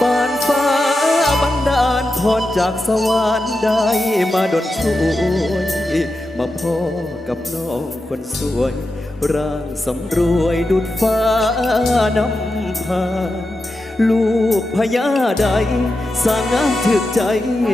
ปานฟ้าบันดาลพรจากสวรรค์ได้มาดลช่วยมาพ่อกับน้องคนสวย ร่างสำรวยดุดฟ้านำพา ลูกพญาใด สร้างงามถึกใจ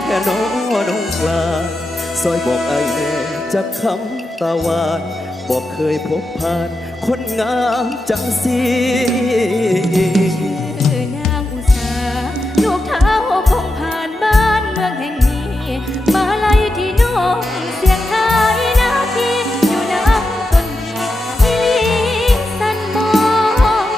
แท่น้อน้องกลาซอยบอกไอ้แน่จากคำตาหวานบอกเคยพบผ่าน คนงามจังสี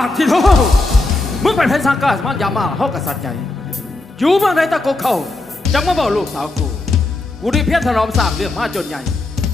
ากที่โทมึงเป็นเพชรสังกาสมันยามาเฮากับสัตว์ใหญ่อยู่เมืองใดตะกกเขาจังมาบอกลูกสาวกู กูได้เพียรถนอมสร้างเรื่องมาจนใหญ่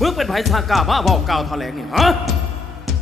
มึงเป็นไผสังกามาบอกกล่าวแถลงเนี่ยฮะ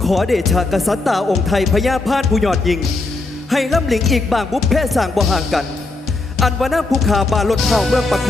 ขอเดชะกษัตริย์ตาองค์ไทยพญาพาดผู้ยอดยิง ให้ล่ำหลิงอีกบางบุพเพสร้างบ่ห่างกัน อันวนาภูขาบาลดเผ่าเมืองปะโค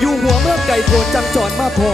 อยู่หัวเมืองไก่โพจังจรมาพอ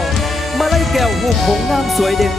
มาไล่แก้วหูผงน้ำสวยเด่น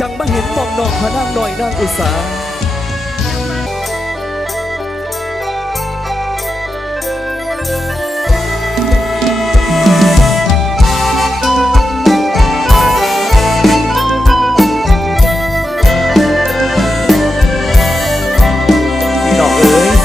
จังมาเห็นมองนองพระนางน้อยนางอุสา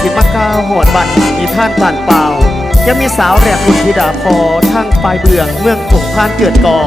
สิมาก้าวหอดบันมีท่านผ่านเปล่า ยังมีสาวแรกคุณธิดาพอทั้งปลายเบืองเมืองผงพานเกิดก่อ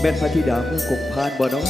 แม่นพระธิดาเมืองกงพานบ่เนาะ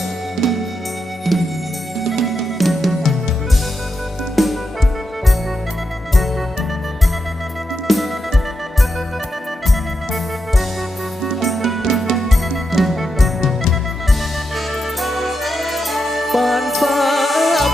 ปานฟ้า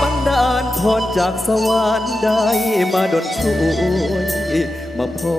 บันดาลพรจากสวรรค์ได้มาดลช่วย มาพ่อ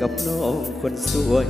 กับน้องคนสวย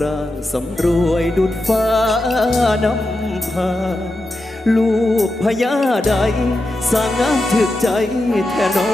ร่างสำรวยดุดฟ้านำพา ลูกพญาใดสร้างงามถึกใจแท่น้อ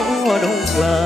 น้องกลา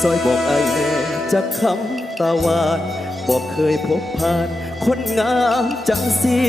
ซอยบอกไอ้แน่จากคำตาวานบอกเคยพบผ่านคนงามจังสี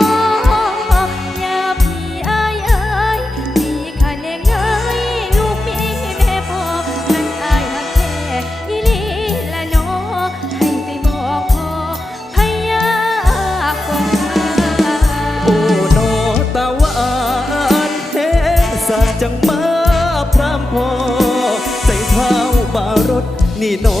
นี่นอ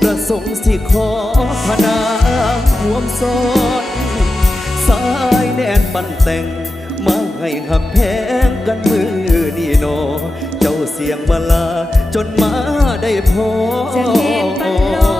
ประสงค์สิขอพนาห่วมซอนสายแน่นบันแต่ง มาให้หักแพงกันมือนี่นอเจ้าเสียงมาลาจนมาได้พอจะเห็นบันโล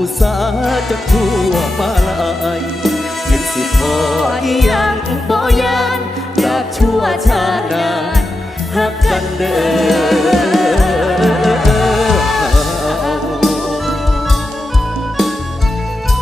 อุตสาห์จนทั่วมาลายเห็นสิพออีหยังบ่ยานตราบชั่วชาตินานหักกันเด้อ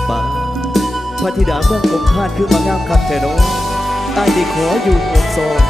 ป้าพระธิดาเมืองกงพาดคือมางามคักแท้น้องอายได้ขออยู่หมดซอน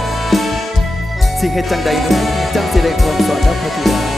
สิเฮ็ดจังใดน้องจังสิได้ความสอนนับพระธิดา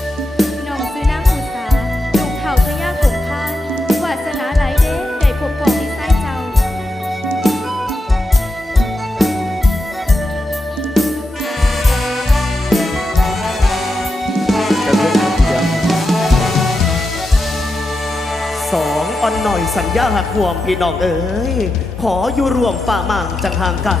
หน่อยสัญญาหักห่วมพี่น้องเอ๋ยขออยู่รวมฝ่ามั่งจังห่างกัน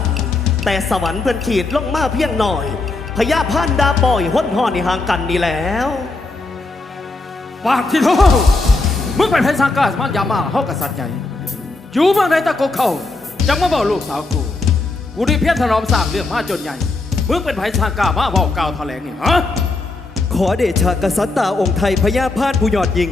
แต่สวรรค์เพื่อนขีดลงมาเพียงหน่อยพญาพันดาปล่อยห้นห่อในห่างกันนี่แล้วปากที่โทมึงเป็นไพสังกาสมันยามาเฮากับสัตว์ใหญ่อยู่เมืองใดตะกกเขาจังมาบอกลูกสาวกูกูได้เพี้ยนถนอมสร้างเรื่องมาจนใหญ่มึงเป็นไพสังกามาบอกกล่าวแถลงเนี่ยฮะขอเดชะกษัตริย์ตาองค์ไทยพญาพานผู้ยอดยิง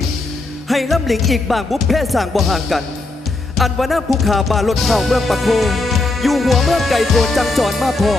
ให้ล่ำหลิงอีกบางบุพเพสร้างบ่ห่างกัน อันวนาภูขาบาลดเผ่าเมืองปะโค อยู่หัวเมืองไก่โพจังจอนมาพอ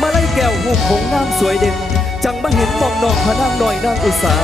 มาไล่แก้วหูผงงามสวยเด่น จังมาเห็นมองนองพระนางน้อยนางอุสา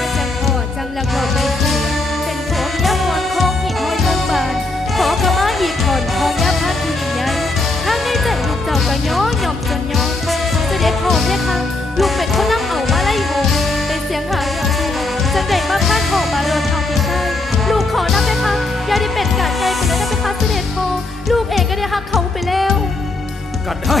ก็ได้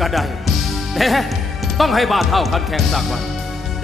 ก็ได้แต่ต้องให้บาเท่าคันแข่งสักวัน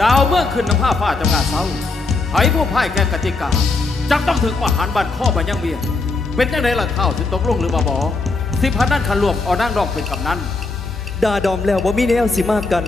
ดาวเมื่อขึ้นน้ำผ้าฟ้าจำงานเศร้าไผผู้พ่ายแก่กติกาจักต้องถึงประหารบันข้อบันยังเบียนเป็นยังไงล่ะเท่าถึงตกลงหรือบ่บอสิพันนั่นขันรวมเอานั่งดอกเป็นกำนันดาดอมแล้วบ่มีแนวสิมากกัน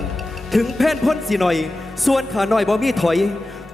ถึงแพ่นพ้นสิหน่อย ส่วนขาหน่อยบ่มีถอย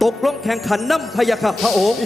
ตกลงแข่งขันน้ำพยาค่ะพระองค์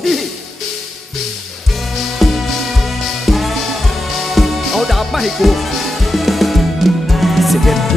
เอาดาบมาให้กูสิเป็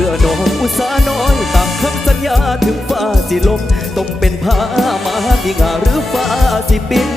นเพื่อนองอุตสาน้อยตามคำสัญญาถึงฟ้าสิลมต้องเป็นผ้ามามีงาหรือฟ้าสิปิน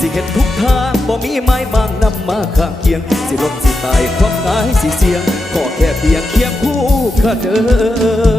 สิเห็นทุกทางบ่มีไม้บางนำมาข้างเคียง สิลมสิตายความหายสิเสียงขอแค่เพียงเคียงคู่กันเอ้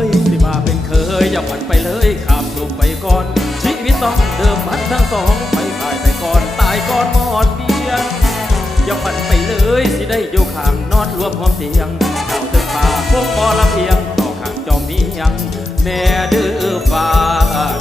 ยที่มาเป็นเคยอย่าฝันไปเลยข้ามลงไปก่อน ชีวิตต้องเดิมพันทั้งสองไปตายไปก่อนตายก่อนหมอดเบียอย่าฝันไป เลยสิได้อยู่ข้างนอนรวมหอมเตียงเข่าวเดินป่าพวกบอละเพียงต่อข้างจอมเมียงแม่เด้อฟ้า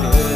ดื้อ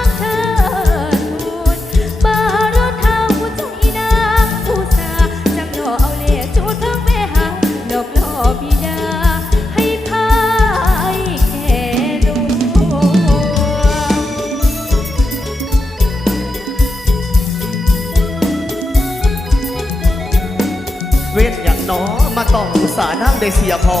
ได้เสียพอ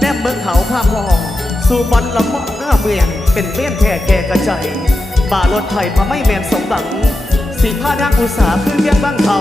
แนมเมืองเขาพาพอสู่บอลละมอกหน้าเมืองเป็นเว้นแท่แก่กระใจบารถไทยมาไม่แมนสมบัง สีผ้านักอุตสาขึ้นเวียงบ้างเขา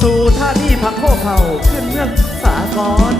สู่ท่าที่พักโคเขาขึ้นเมืองสากร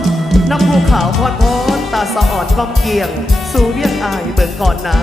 น้ำภูขาวพอดพอดตาสะอ่อนกอมเกียง สู่เวียงอายเบิ่งก่อนนะ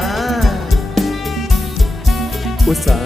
อุตสา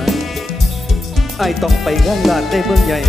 ไอายต้องไปงานลาดในเมืองใหญ่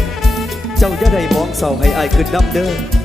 เจ้าอย่าได้มองเศร้าให้อายขึ้นน้ำเดิน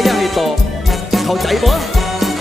ก็ย่าให้ตอเข้าใจบ่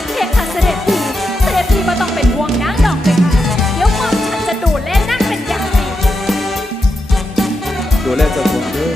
เพียงค่ะเสด็จพี่เสด็จพี่มาต้องเป็นห่วงนางดอกเลยค่ะเดี๋ยวความฉันจะดูแลนางเป็นอย่างดีดูแลเจ้าของเด้อ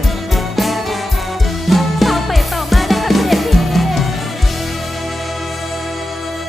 ต่อไปต่อมานะคะเสด็จพี่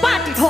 ป้าจิโถ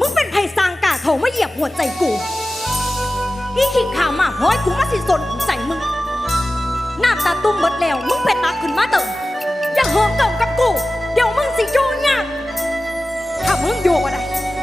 มึงเป็นไผ่สร้างกาเขามาเหยียบหัวใจกูอีขิงข่าวมาห้อยกูมาสิสนใจมึงหน้าตาตุ้มเบิดแล้ว มึงเป็นตาขึ้นมาเติม อย่าเหิมเติมกับกู เดี๋ยวมึงสิโยนยากถ้ามึงโยกอะไร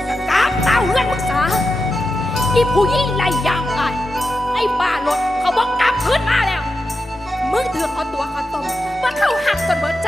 ก็กาบเต้าเลื่อนมึงซะอีผู้ยิ่งไรยางไอไอ้บ้ารถเขาบอกกลับขึ้นมาแล้ว มึงถือเอาตัวเขาต้มว่าเขาหักจนเบิดใจ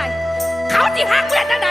เขาที่หักเพื่อนจังไหน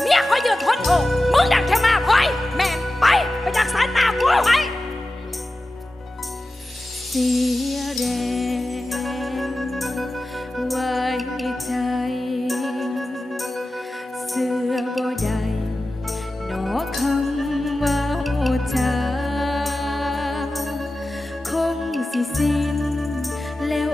เมียคอยยืนทนโอมึงดักแค่มาพอยแม่ไปไปจากสายตากูไปเสียแรง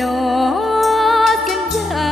นอสัญญา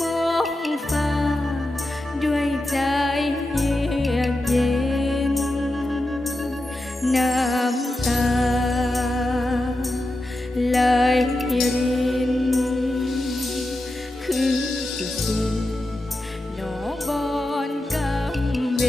มองฟ้า ด้วยใจเยือกเย็น น้ำตาไหลริน คือสิสิ้นหนอบอนกำเว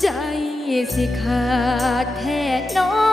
ใจสิขาดแท้หนอ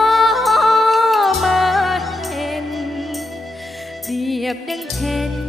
nghiệp đứng trên.